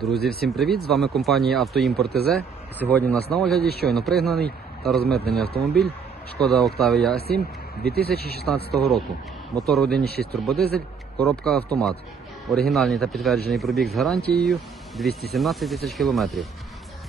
Друзі, всім привіт! З вами компанія Автоімпорт ТЗ. Сьогодні у нас на огляді щойно пригнаний та розмитнений автомобіль Шкода Octavia A7 2016 року. Мотор 1.6 турбодизель, коробка автомат. Оригінальний та підтверджений пробіг з гарантією 217 тисяч кілометрів.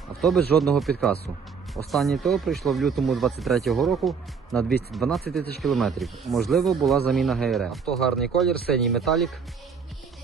Авто без жодного підкрасу. Останнє ТО прийшло в лютому 23-го року на 212 тисяч кілометрів. Можливо, була заміна ГРМ. Авто гарний колір, синій металік,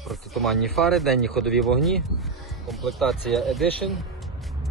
протитуманні фари, денні ходові вогні, комплектація Edition.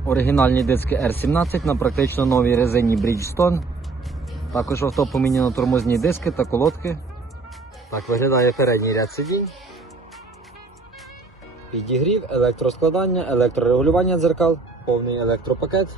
Оригінальні диски R17 на практично новій резині Bridgestone. Також авто поміняно тормозні диски та колодки. Так виглядає передній ряд сидінь. Підігрів, електроскладання, електрорегулювання дзеркал, повний електропакет.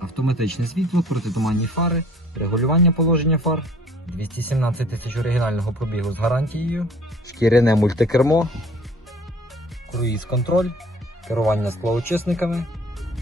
Автоматичне світло, протитуманні фари, регулювання положення фар, 217 тисяч оригінального пробігу з гарантією, шкіряне мультикермо, круїз контроль, керування склоочисниками,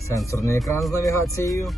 сенсорний екран з навігацією,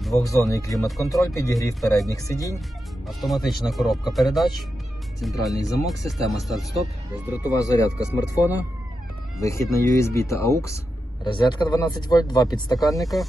двохзонний клімат-контроль, підігрів передніх сидінь, автоматична коробка передач, центральний замок, система старт-стоп, бездротова зарядка смартфона, вихід на USB та AUX, розетка 12 вольт, два підстаканника,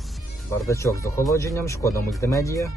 бардачок з охолодженням, шкода мультимедія,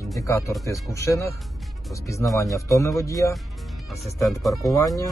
індикатор тиску в шинах, розпізнавання втоми водія, асистент паркування,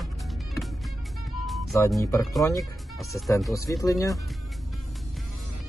задній парктронік, асистент освітлення,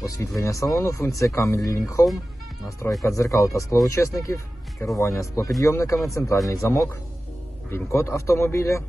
освітлення салону, функція Camel Living Home, настройка дзеркал та склоочисників, керування склопідйомниками, центральний замок, він-код автомобіля,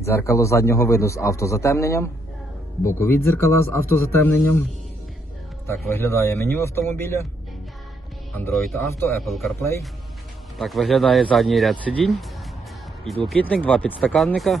дзеркало заднього виду з автозатемненням, бокові дзеркала з автозатемненням. Так виглядає меню автомобіля. Android Auto, Apple CarPlay. Так виглядає задній ряд сидінь. Підлокітник, два підстаканника.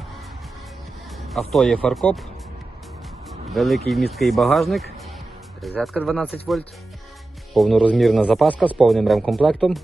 Авто є фаркоп. Великий місткий багажник. Розетка 12 вольт. Повнорозмірна запаска з повним ремкомплектом.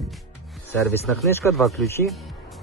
Сервісна книжка, два ключі.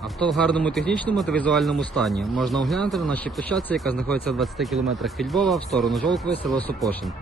Авто в гарному технічному та візуальному стані. Можна оглянути на нашій площадці, яка знаходиться в 20 км від Львова в сторону Жолкове, село Сопошин.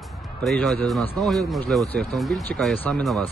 Приїжджайте до нас на огляд, можливо, цей автомобіль чекає саме на вас.